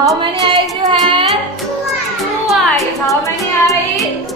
How many eyes you have? Two eyes. How many eyes?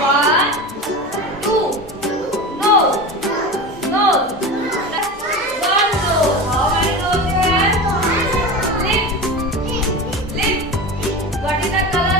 One, two. Nose. Nose. One nose. How many nose you have? Lip. Lip. What is the color?